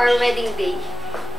our wedding day.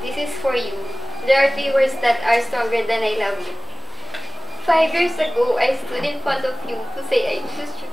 This is for you. There are three words that are stronger than I love you. Five years ago, I stood in front of you to say I choose you.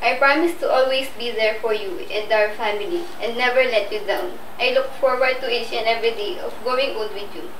I promise to always be there for you and our family and never let you down. I look forward to each and every day of growing old with you.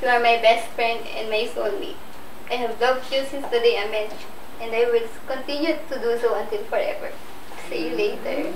You are my best friend and my soulmate. I have loved you since the day I met you, and I will continue to do so until forever. See you later.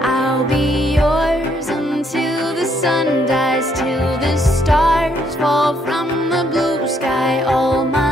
I'll be yours until the sun dies, till the stars fall from the blue sky. All my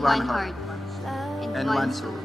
one heart and one soul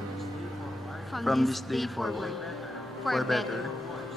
from this day forward, for better,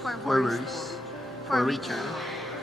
for worse, for richer,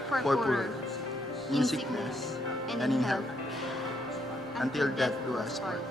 for poorer, in sickness and in health, until death do us part.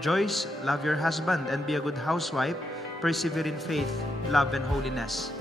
Joyce, love your husband and be a good housewife. Persevere in faith, love, and holiness.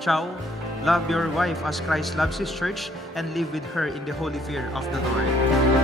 Chao, love your wife as Christ loves his church and live with her in the holy fear of the Lord.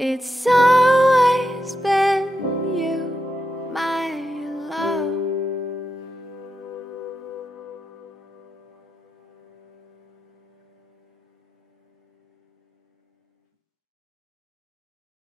It's always you.